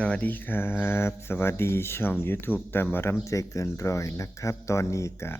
สวัสดีครับ สวัสดีช่อง YouTube แต่มารำใจเกินร้อยนะครับ ตอนนี้กะ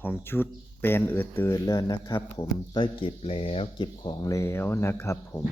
ของชุดเป็นเอือเตือนแล้วนะครับ ผมต้อยเก็บแล้วเก็บของแล้วนะครับ ผม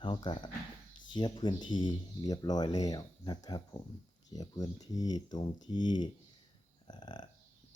เขากะเคลียร์พื้นที่เรียบร้อยแล้วนะครับ ผมเคลียร์พื้นที่ตรงที่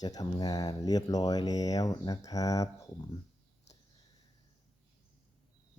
จะทำงานเรียบร้อยแล้วนะครับ ผม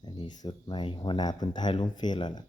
อันนี้สุดใหม่หัวหน้าพิ่นถ่ายลุงเฟซแล้วล่ะ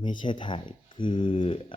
ไม่ใช่ถ่ายคืออ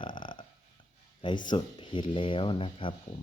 ไลฟ์สดเห็นแล้วนะครับ ผม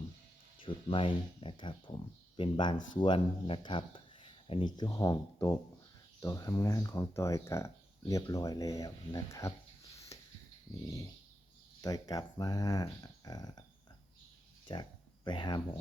ชุดใหม่นะครับ ผมเป็นบางส่วนนะครับ อันนี้คือห้องโต๊ะโต๊ะทำงานของตอยก็เรียบร้อยแล้วนะครับนี่ตอยกลับมาอ่าจากไปหาหมอ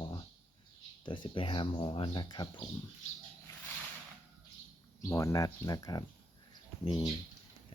ตอยสิไปหาหมอนะครับ ผม หมอนัดนะครับ นี่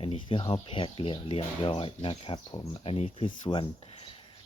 อันนี้คือเขาแพ็กเรียบเรียบร้อยนะครับ ผมอันนี้คือส่วน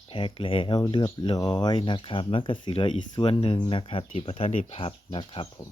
แพ็กแล้วเรียบร้อยนะครับมันก็สิเหลืออีกส่วนหนึ่งนะครับ ที่พระท่านได้พับนะครับ ผม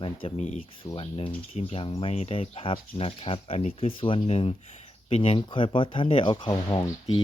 มันจะมีอีกส่วนหนึ่งที่ยังไม่ได้พับนะครับ อันนี้คือส่วนหนึ่งเป็นยังคอยเพราะท่านได้เอาเข่าห้องตี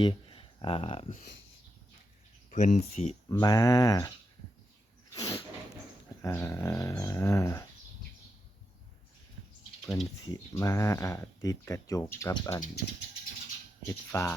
อ่าเพิ่อนสิมาอ่า เพิ่นสิมาติดกระจกกับอันเฮ็ดฟ้า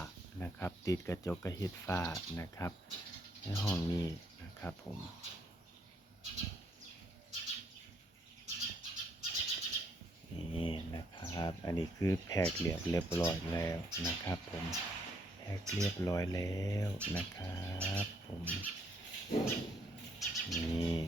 นะครับ ติดกระจกกับเฮ็ดฟ้านะครับ ในห้องนี้นะครับผมนี่นะครับ อันนี้คือแพ็กเรียบเรียบร้อยแล้วนะครับผมแพ็กเรียบร้อยแล้วนะครับผมนี่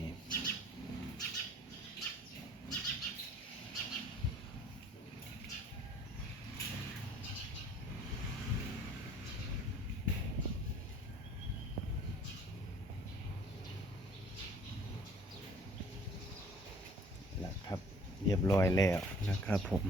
แล้วครับ เรียบร้อยแล้วนะครับผม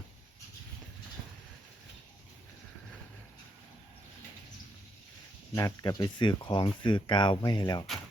นัดกับไปซื้อของซื้อกาวไม่แล้วครับ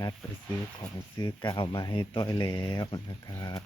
นัดไปซื้อของซื้อกาวมาให้ต้อยแล้วนะครับ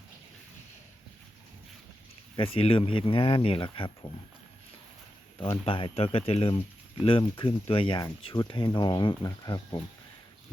ก็สิเริ่มเฮ็ดงานนี่แหละครับผม ตอนบ่ายต้อยก็จะเริ่มเริ่มขึ้นตัวอย่างชุดให้น้องนะครับผม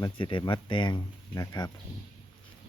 มันจะได้มัดแดงนะครับผม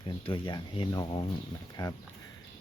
เป็นตัวอย่างให้น้องนะครับ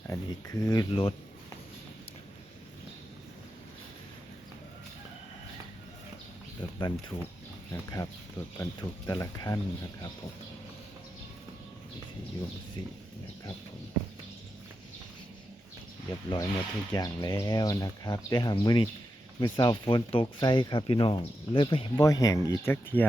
อันนี้คือรถรถบรรทุกนะครับรถบรรทุกแต่ละขั้นนะครับผมสียูสีนะครับผมเรียบร้อยหมดทุกอย่างแล้วนะครับแต่หางมือนี้มือเศร้าฝนตกใส่ครับพี่น้องเลยไปบ่แห้งอีกจักเทีย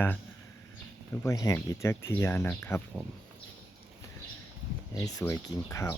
เลยบ่แห้งอีกจักเทียนะครับผมให้สวยกินข้าว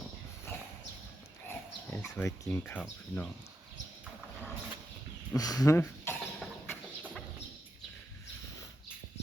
สวยกินข้าวพี่น้อง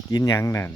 กินยังนั่น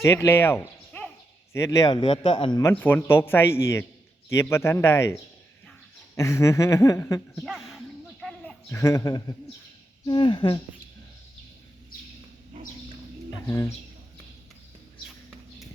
เสร็จแล้วเสร็จแล้วเหลือแต่อันมันฝนตกใส่อีก เก็บมาทันได้ นี่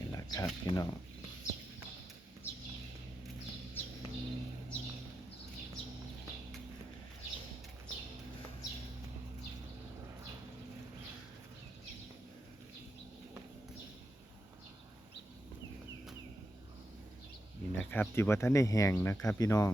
แหละครับพี่น้องนี่นะครับที่ว่าท่านได้แห้งนะครับพี่น้อง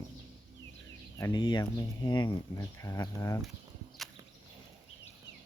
อันนี้ยังไม่แห้งนะครับ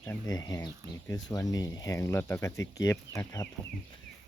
ท่านได้แห้งนี่คือส่วนนี้แห้งเราตกสิเก็บนะครับผม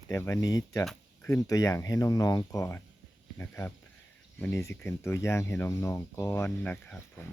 แต่วันนี้จะขึ้นตัวอย่างให้น้องๆก่อนนะครับวันนี้สิขึ้นตัวอย่างให้น้องๆก่อนนะครับผม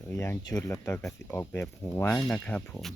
ตัวอย่างชุดแล้วต่อก็สิออกแบบหัวนะครับผม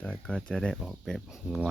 ต่อก็จะได้ออกแบบหัว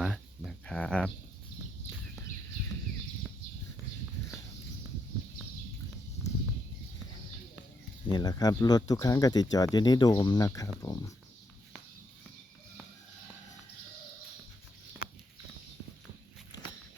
นะครับนี่แหละครับรถทุกครั้งก็ติดจอดอยู่ในโดมนะครับผม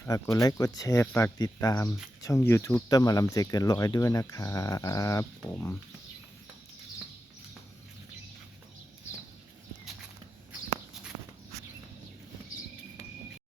ฝากกดไลค์กดแชร์ ฝากติดตามช่อง YouTube ต้นหมาลำใจเกินร้อยด้วยนะครับผม